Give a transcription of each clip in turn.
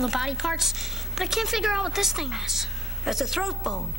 all the body parts, but I can't figure out what this thing is. That's a throat bone.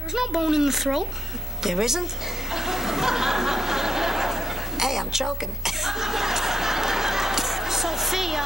There's no bone in the throat. There isn't? hey, I'm choking. Sophia.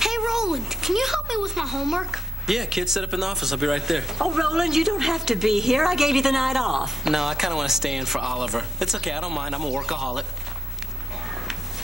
Hey, Roland, can you help me with my homework? Yeah, kid, set up in the office. I'll be right there. Oh, Roland, you don't have to be here. I gave you the night off. No, I kind of want to stay in for Oliver. It's okay. I don't mind. I'm a workaholic.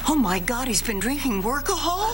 Oh my God, he's been drinking workahol?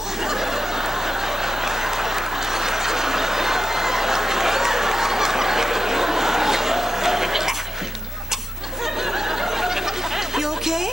you okay?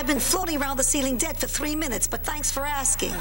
I've been floating around the ceiling dead for three minutes, but thanks for asking.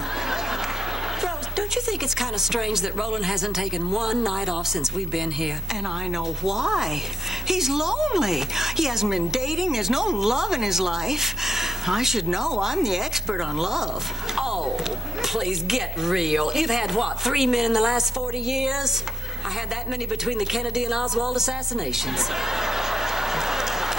Rose, don't you think it's kind of strange that Roland hasn't taken one night off since we've been here? And I know why. He's lonely. He hasn't been dating. There's no love in his life. I should know. I'm the expert on love. Oh, please get real. You've had, what, three men in the last 40 years? I had that many between the Kennedy and Oswald assassinations.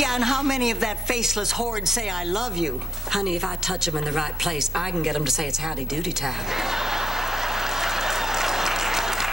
Yeah, and how many of that faceless horde say I love you? Honey, if I touch them in the right place, I can get them to say it's howdy doody time.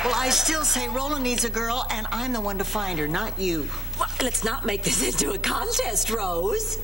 Well, I still say Roland needs a girl, and I'm the one to find her, not you. Well, let's not make this into a contest, Rose.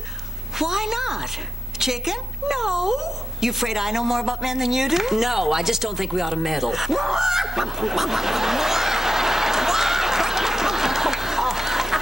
Why not? Chicken? No. You afraid I know more about men than you do? No, I just don't think we ought to meddle.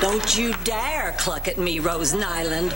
Don't you dare cluck at me, Rose Nylund.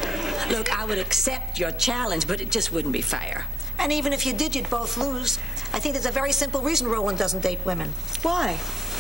Look, I would accept your challenge, but it just wouldn't be fair. And even if you did, you'd both lose. I think there's a very simple reason Roland doesn't date women. Why?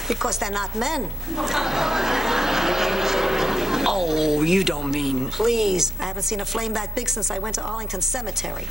Because they're not men. Oh, you don't mean. Please, I haven't seen a flame that big since I went to Arlington Cemetery.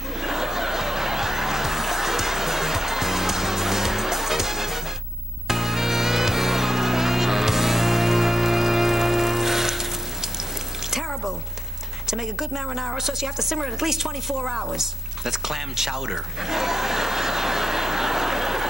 To make a good marinara sauce, you have to simmer it at least 24 hours. That's clam chowder.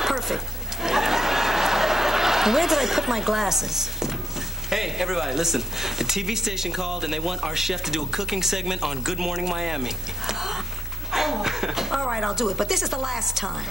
Perfect. Where did I put my glasses? Hey, everybody, listen. The TV station called and they want our chef to do a cooking segment on Good Morning Miami. Oh. All right, I'll do it, but this is the last time.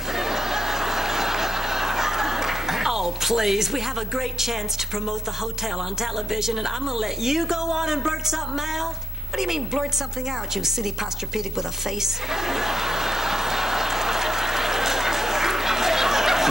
Oh, please. We have a great chance to promote the hotel on television, and I'm going to let you go on and blurt something out. What do you mean, blurt something out, you Sealy Posturepedic with a face?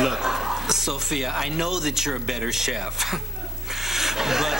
Look, Sophia, I know that you're a better chef. but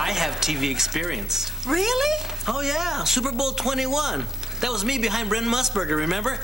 I have TV experience. Really? Oh, yeah, Super Bowl 21. That was me behind Brent Musburger, remember?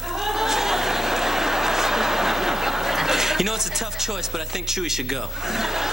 You know, it's a tough choice, but I think Chuy should go.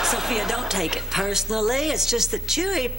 Sophia, don't take it personally. It's just that Chuy.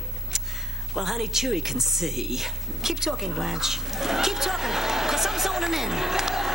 Well, honey, Chuy can see. Keep talking, Blanche. Keep talking, because I'm zoning in.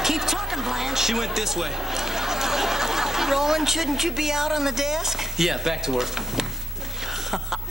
Keep talking, Blanche. She went this way. Roland, shouldn't you be out on the desk? Yeah, back to work.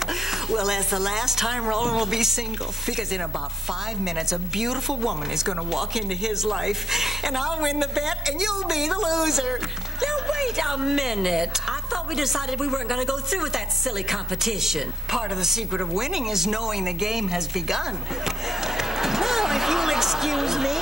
Well, that's the last time Roland will be single. Because in about five minutes, a beautiful woman is going to walk into his life, and I'll win the bet, and you'll be the loser. Now, wait a minute. I thought we decided we weren't going to go through with that silly competition. Part of the secret of winning is knowing the game has begun. Now, if you'll excuse me,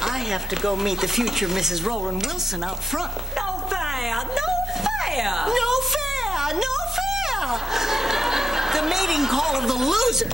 I have to go meet the future Mrs. Roland Wilson out front. No fair. No fair. No fair! No fair! The mating call of the loser.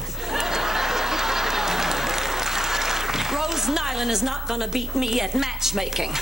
Rose Nylund is not going to beat me at matchmaking.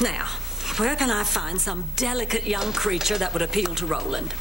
Now, where can I find some delicate young creature that would appeal to Roland?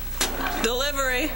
Delivery.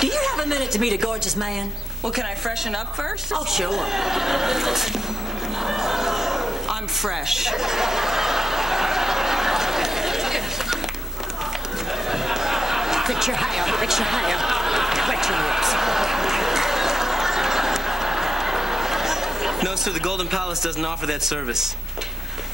Do you have a minute to meet a gorgeous man? Well, can I freshen up first? Oh, sure. I'm fresh. Fix your hair. Fix your hair. Wet your lips. No, sir, the Golden Palace doesn't offer that service.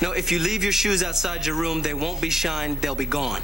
No, if you leave your shoes outside your room, they won't be shined, they'll be gone.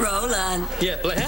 Roland. Yeah, but,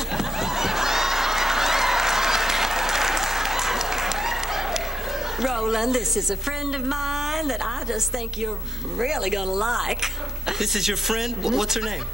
Roland, this is a friend of mine that I just think you're really gonna like. This is your friend? What's her name?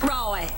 Roy.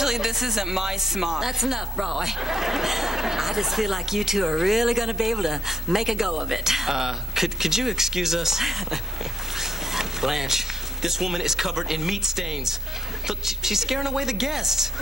Actually, this isn't my smock. That's enough, Roy. I just feel like you two are really going to be able to make a go of it. Uh, could, could you excuse us? Blanche, this woman is covered in meat stains. Look, she's scaring away the guests.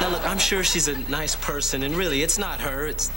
Now, look, I'm sure she's a nice person, and really, it's not her. It's.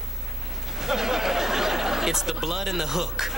It's the blood and the hook.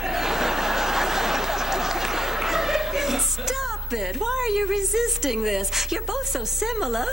Stop it. Why are you resisting this? You're both so similar.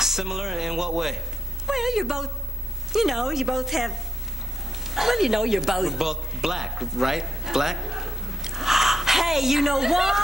Similar in what way? Well, you're both, you know, you both have. Well, you know, you're both. We're both. both black, right? Black? Hey, you know what?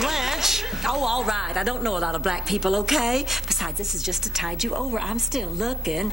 Blanche! Oh, all right. I don't know a lot of black people, okay? Besides, this is just to tide you over. I'm still looking.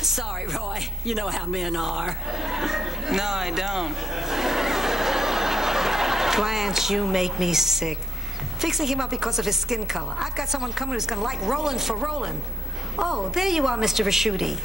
Sorry, Roy. You know how men are. No, I don't. Blanche, you make me sick. Fixing him up because of his skin color. I've got someone coming who's gonna like Roland for Roland. Oh, there you are, Mr. Raschuti.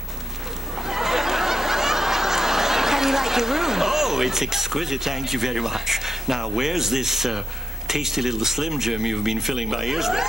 How do you like your room? Oh, it's exquisite. Thank you very much. Now, where's this uh, tasty little Slim Jim you've been filling my ears with?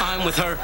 I'm with her.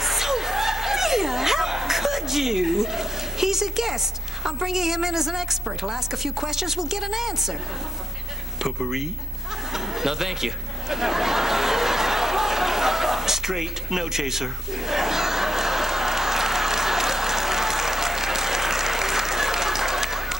Sophia, how could you? He's a guest. I'm bringing him in as an expert. He'll ask a few questions, we'll get an answer. Potpourri? No, thank you. Straight, no chaser.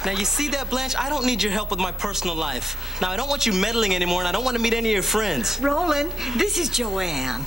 Now, you see that, Blanche? I don't need your help with my personal life. Now, I don't want you meddling anymore, and I don't want to meet any of your friends. Roland, this is Joanne.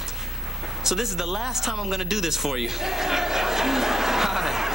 So, this is the last time I'm going to do this for you.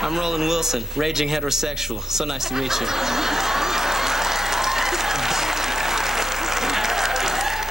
Hi, I'm Roland Wilson, raging heterosexual. So nice to meet you.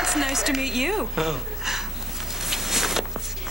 It's nice to meet you. Oh.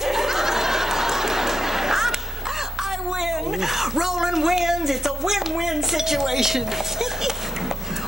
I win. Roland wins. It's a win-win situation.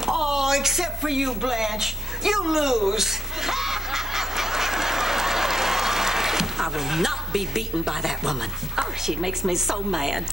oh, except for you, Blanche. You lose. I will not be beaten by that woman. Oh, she makes me so mad.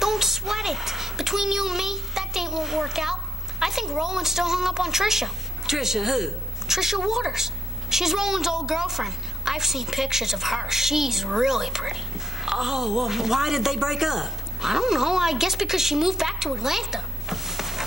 Don't sweat it. Between you and me, that date won't work out. I think Roland's still hung up on Trisha. Trisha, who? Trisha Waters. She's Roland's old girlfriend. I've seen pictures of her. She's really pretty. Oh, well, why did they break up? I don't know. I guess because she moved back to Atlanta.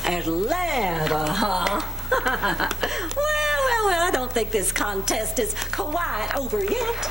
Atlanta, huh? well, well, well, I don't think this contest is quite over yet.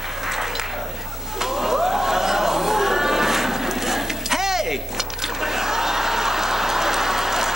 Hey!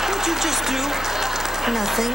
What'd you just do? Nothing.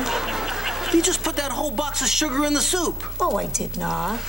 You just put that whole box of sugar in the soup. Oh, I did not.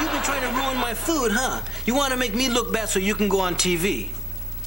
You've been trying to ruin my food, huh? You want to make me look bad so you can go on TV.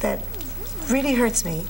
That really hurts me.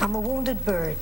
I'm a wounded bird.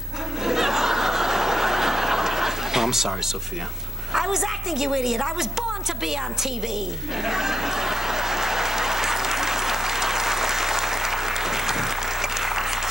Oh, I'm sorry, Sophia. I was acting, you idiot. I was born to be on TV.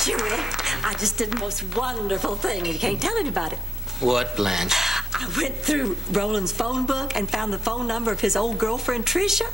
Julie, I just did the most wonderful thing, and you can't tell anybody. What, Blanche? I went through Roland's phone book and found the phone number of his old girlfriend, Tricia.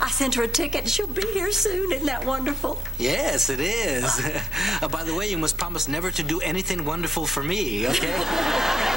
I sent her a ticket, and she'll be here soon. Isn't that wonderful? Yes, it is. Uh, by the way, you must promise never to do anything wonderful for me, okay?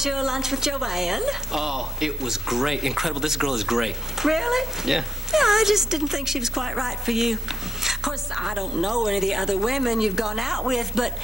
was your lunch with Joanne? oh, it was great. Incredible. This girl is great. Really? Yeah. Yeah, I just didn't think she was quite right for you. Of course, I don't know any of the other women you've gone out with, but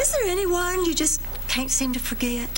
is there anyone you just can't seem to forget?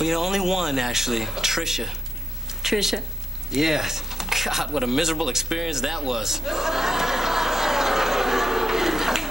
Well, you know, only one, actually. Trisha. Trisha? Yeah. God, what a miserable experience that was.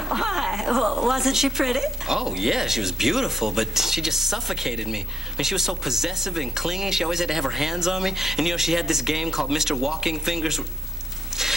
Why? Well, wasn't she pretty? Oh, yeah, she was beautiful, but she just suffocated me. I mean, she was so possessive and clingy. She always had to have her hands on me. And, you know, she had this game called Mr. Walking Fingers.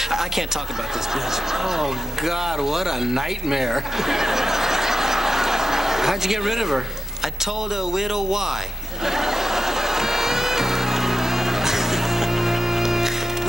I, I can't talk about this, Blanche. Oh, God, what a nightmare. How'd you get rid of her? I told a widow why.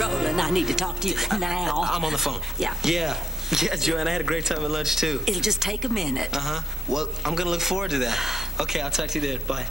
Roland, I need to talk to you now. I'm on the phone. Yeah. Yeah. Yeah, Joanne, I had a great time at lunch, too. It'll just take a minute. Uh huh. Well, I'm gonna look forward to that. Okay, I'll talk to you then. Bye.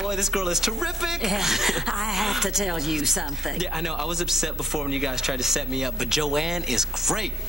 boy, this girl is terrific. Yeah, I have to tell you something. Yeah, I know. I was upset before when you guys tried to set me up, but Joanne is great.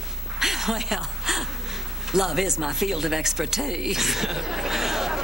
Well, love is my field of expertise.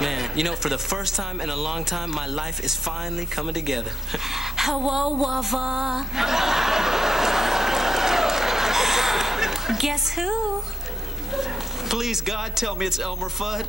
Man, you know, for the first time in a long time, my life is finally coming together. Hello, Wava. Guess who? Please, God, tell me it's Elmer Fudd.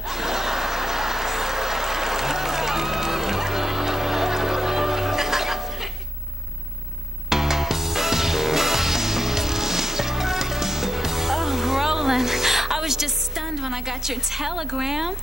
Oh, Roland, I was just stunned when I got your telegram.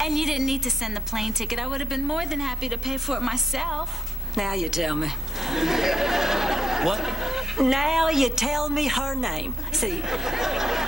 And you didn't need to send the plane ticket. I would have been more than happy to pay for it myself. Now you tell me. What? Now you tell me her name. See,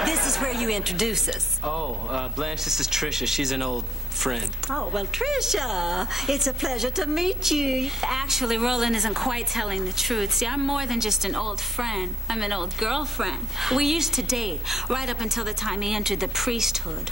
this is where you introduce us. Oh, uh, Blanche, this is Trisha. She's an old friend. Oh, well, Tricia, it's a pleasure to meet you. Actually, Roland isn't quite telling the truth. See, I'm more than just an old friend. I'm an old girlfriend. We used to date right up until the time he entered the priesthood.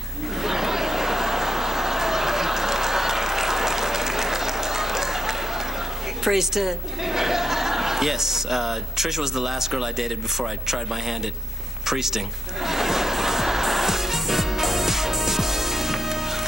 Priesthood. Yes, uh, Trisha was the last girl I dated before I tried my hand at priesting.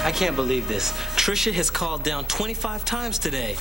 I can't believe this. Trisha has called down 25 times today.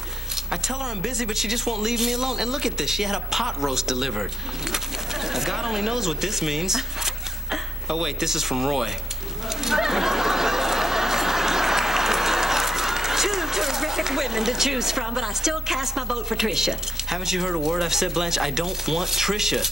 I tell her I'm busy, but she just won't leave me alone. And look at this. She had a pot roast delivered. God only knows what this means. Oh, wait, this is from Roy. Two terrific women to choose from, but I still cast my vote for Tricia. Haven't you heard a word I've said, Blanche? I don't want Trisha.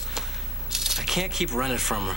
I can't keep running from her.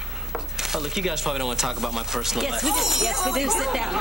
Oh, look, you guys probably don't want to talk about my personal Yes, life. we do. Yes, we do. Sit down.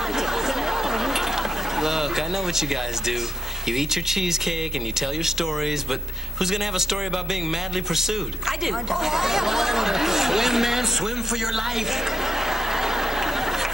Look, I know what you guys do. You eat your cheesecake and you tell your stories, but who's gonna have a story about being madly pursued? I do. Swim, man, swim for your life.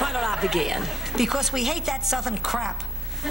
Why don't I begin? Because we hate that southern crap.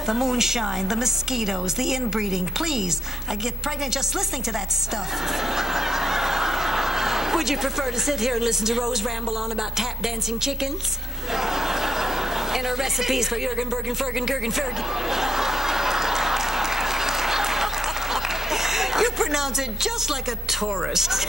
The moonshine, the mosquitoes, the inbreeding. Please, I get pregnant just listening to that stuff. Would you prefer to sit here and listen to Rose ramble on about tap dancing chickens? And her recipes for Jurgen, Bergen, Fergen, Gergen, Fergen. You pronounce it just like a tourist.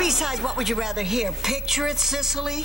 Besides, what would you rather hear? Picture it, Sicily?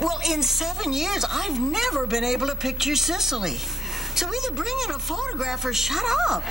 Well, in seven years, I've never been able to picture Sicily. So either bring in a photograph or shut up.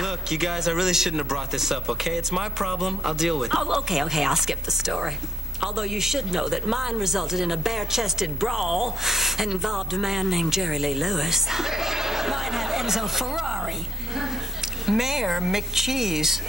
Look, you guys, I really shouldn't have brought this up, okay? It's my problem. I'll deal with it. Oh, okay, okay, I'll skip the story. Although you should know that mine resulted in a bare-chested brawl and involved a man named Jerry Lee Lewis. Mine had Enzo Ferrari. Mayor McCheese.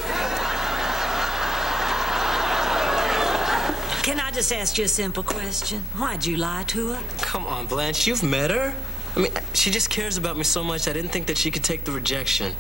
Can I just ask you a simple question? Why'd you lie to her? Come on, Blanche, you've met her? I mean, she just cares about me so much, I didn't think that she could take the rejection.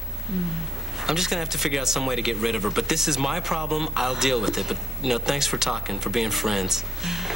I'm just gonna have to figure out some way to get rid of her, but this is my problem. I'll deal with it. But, you know, thanks for talking, for being friends.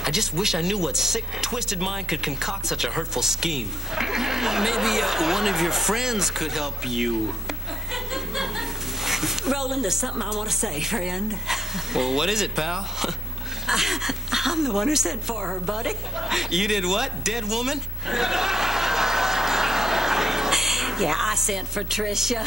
I just wish I knew what sick, twisted mind could concoct such a hurtful scheme. Maybe uh, one of your friends could help you. Roland, there's something I want to say, friend. Well, what is it, pal? I'm the one who sent for her, buddy. you did what? Dead woman? Yeah, I sent for Tricia.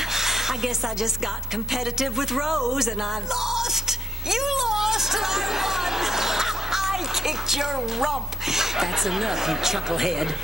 I guess I just got competitive with Rose and I Lost! You lost and I won! I kicked your rump. That's enough, you chucklehead.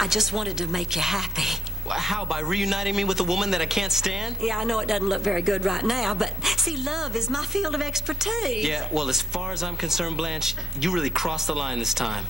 I just wanted to make you happy. How? By reuniting me with a woman that I can't stand? Yeah, I know it doesn't look very good right now, but see, love is my field of expertise. Yeah, well, as far as I'm concerned, Blanche, you really crossed the line this time.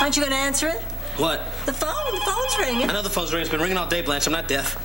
Aren't you going to answer it? What? The phone, the phone's ringing. I know the phone's ringing. It's been ringing all day, Blanche. I'm not deaf.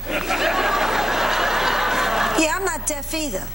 Yeah, I'm not deaf either.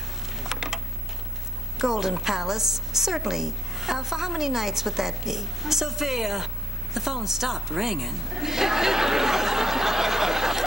Golden Palace, certainly. Uh, for how many nights would that be? Sophia, the phone stopped ringing.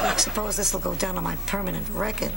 I suppose this will go down on my permanent record.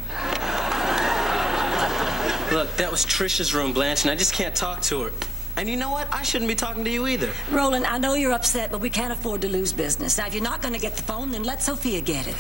Look, that was Trisha's room, Blanche, and I just can't talk to her. And you know what? I shouldn't be talking to you either. Roland, I know you're upset, but we can't afford to lose business. Now, if you're not going to get the phone, then let Sophia get it.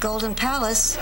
Golden Palace.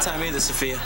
No time either, Sophia.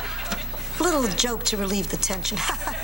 Little joke to relieve the tension. but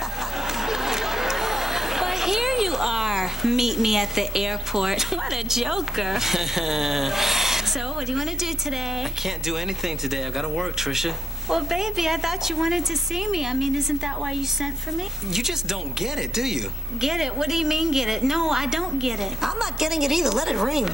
here you are. Meet me at the airport. What a joker. so, what do you want to do today? I can't do anything today. I've got to work, Trisha. Well, baby, I thought you wanted to see me. I mean, isn't that why you sent for me? You just don't get it, do you? Get it? What do you mean, get it? No, I don't get it. I'm not getting it either. Let it ring.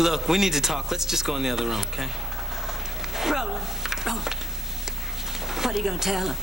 Look, we need to talk. Let's just go in the other room, okay? Roland, Roland. What are you going to tell him?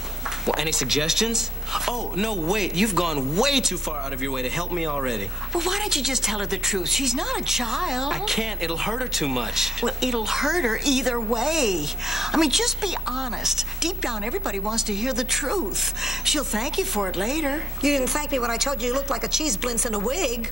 Well, any suggestions? Oh, no, wait. You've gone way too far out of your way to help me already. Well, why don't you just tell her the truth? She's not a child. I can't. It'll hurt her too much. Well, it'll hurt her either way. I mean, just be honest. Deep down, everybody wants to hear the truth. She'll thank you for it later. You didn't thank me when I told you you looked like a cheese blintz in a wig.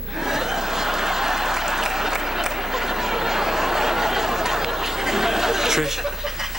Trish,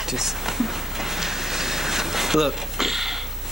just look.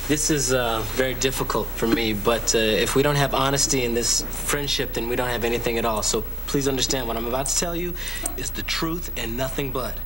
This is uh, very difficult for me, but uh, if we don't have honesty in this friendship, then we don't have anything at all. So please understand what I'm about to tell you is the truth and nothing but.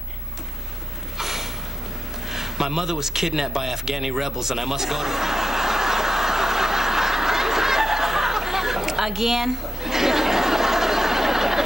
My mother was kidnapped by Afghani rebels, and I must go to. Again?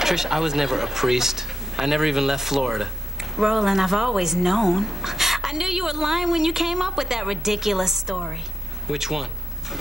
Trish, I was never a priest. I never even left Florida. Roland, I've always known. I knew you were lying when you came up with that ridiculous story. Which one?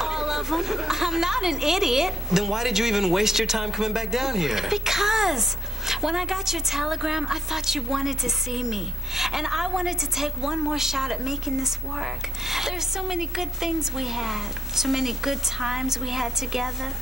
All of them. I'm not an idiot. Then why did you even waste your time coming back down here? Because when I got your telegram, I thought you wanted to see me. And I wanted to take one more shot at making this work. There's so many good things we had, so many good times we had together.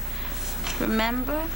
Remember?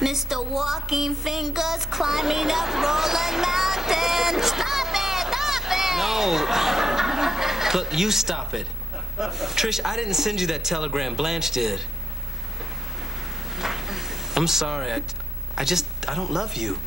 Mr. Walking Fingers climbing up Roland Mountain. Stop it! Stop it! No. Look, you stop it. Trish, I didn't send you that telegram. Blanche did. I'm sorry. I, I just, I don't love you.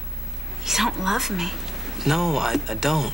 You don't love me. No, I, I don't.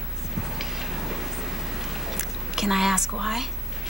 Can I ask why?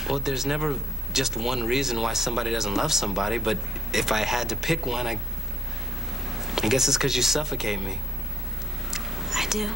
Well, there's never just one reason why somebody doesn't love somebody, but if I had to pick one, I, I guess it's because you suffocate me. I do.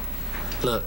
Look,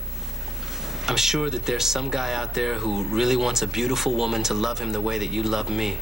I'm sure that there's some guy out there who really wants a beautiful woman to love him the way that you love me.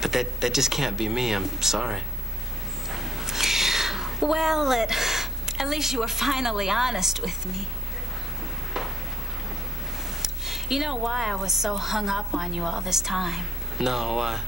But that, that just can't be me. I'm sorry. Well, at, at least you were finally honest with me. You know why I was so hung up on you all this time? No, why?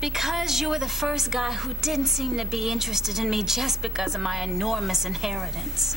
Because you were the first guy who didn't seem to be interested in me just because of my enormous inheritance.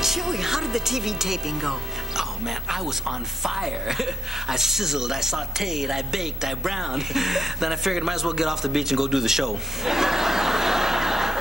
Chuy, how did the TV taping go? Oh man, I was on fire. I sizzled, I sauteed, I baked, I browned. then I figured I might as well get off the beach and go do the show.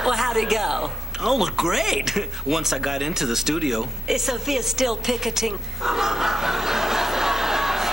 Well, how'd it go? Oh, it was great. Once I got into the studio. Is Sophia still picketing?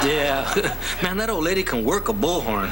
Yeah. Man, that old lady can work a bullhorn.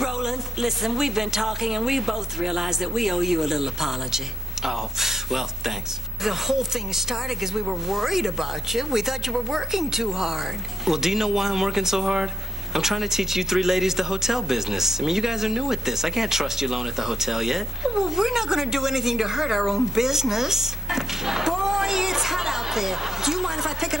Roland, listen, we've been talking and we both realize that we owe you a little apology. Oh, well, thanks. The whole thing started because we were worried about you. We thought you were working too hard. Well, do you know why I'm working so hard? I'm trying to teach you three ladies the hotel business. I mean, you guys are new at this. I can't trust you alone at the hotel yet. Well, we're not going to do anything to hurt our own business. Boy, it's hot out there. Do you mind if I pick it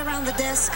around the desk?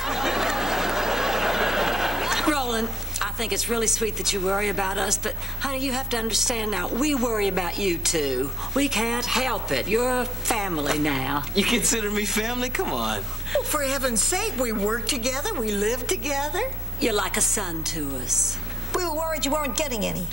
Roland, I think it's really sweet that you worry about us, but honey, you have to understand now, we worry about you too. We can't help it. You're a family now. You consider me family? Come on. Well, for heaven's sake, we work together, we live together. You're like a son to us. We were worried you weren't getting any.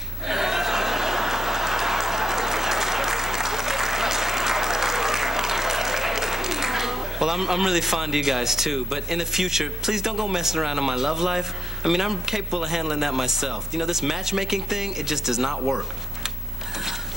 Well, I'm, I'm really fond of you guys too, but in the future, please don't go messing around in my love life. I mean, I'm capable of handling that myself. You know, this matchmaking thing, it just does not work.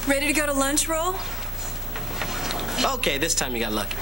Ready to go to lunch, Roll? Okay, this time you got lucky.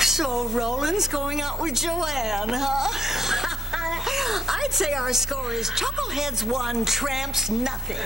So Roland's going out with Joanne, huh? I'd say our score is Chuckleheads one, Tramps nothing.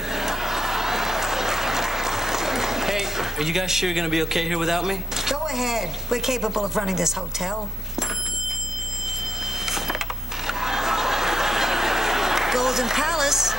Hey, are you guys sure you're gonna be okay here without me? Go ahead. We're capable of running this hotel. Golden Pass